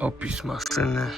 Opis maszyny.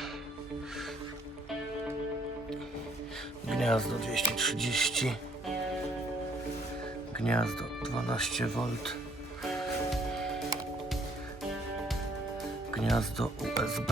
Gniazdo 230. Gniazdo 12V. Gniazdo USB.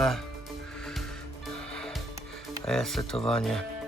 Resetowanie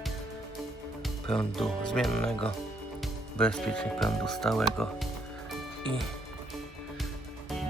prądu zmiennego. Bezpiecznik prądu stałego. I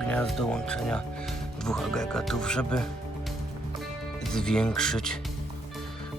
gniazdo łączenia dwóch agregatów, żeby zwiększyć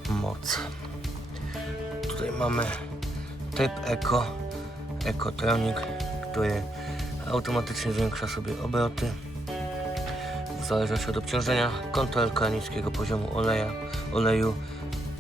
moc. Tutaj mamy tryb Eco, Ecotronic, który automatycznie zwiększa sobie obroty w zależności od obciążenia, kontrolka niskiego poziomu oleja, oleju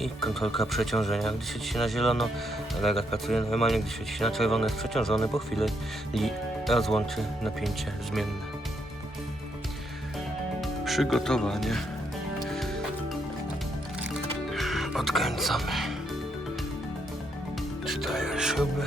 i kontrolka przeciążenia. Gdy świeci się na zielono, agregat pracuje normalnie, gdy świeci się na czerwono jest przeciążony, po chwili rozłączy napięcie zmienne. Przygotowanie. Odkręcamy cztery śruby.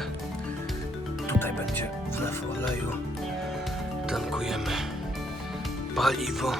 Tutaj będzie wlew oleju. Tankujemy paliwo.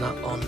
Na on.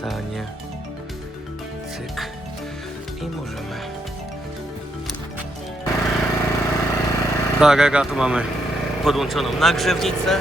Sanie. Cyk. I możemy. Do agregatu mamy podłączoną nagrzewnicę.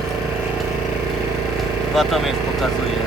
Watomierz pokazuje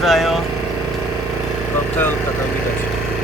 0. Kontrolka tam widać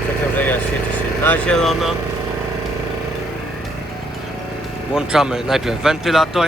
przeciążenia świeci się na zielono. Włączamy najpierw wentylator.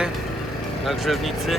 Watomierz pokazuje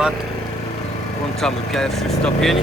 38 W. Włączamy pierwszy stopień.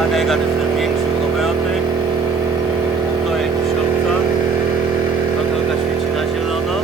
Agregat jest zwiększył obroty. Półtorej tysiąca. Kontrolka świeci na zielono.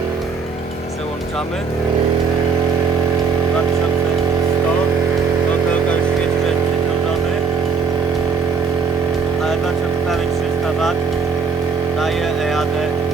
Przełączamy. 2100. Kontrolka już świeci, że jest przeciążony. Ale dlaczego prawie 300 W daje radę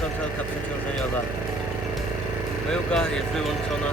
Kontrolka przeciążeniowa. Myłka jest wyłączona.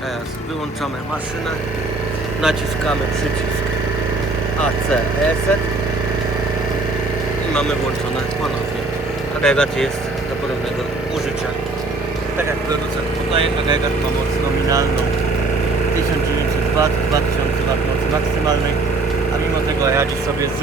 Teraz wyłączamy maszynę. Naciskamy przycisk AC Reset i mamy włączone ponownie. Agregat jest do ponownego użycia. Tak jak producent podaje, agregat ma moc nominalną 1900 W, 2000 W mocy maksymalnej, a mimo tego radzi sobie z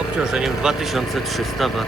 obciążeniem 2300 W.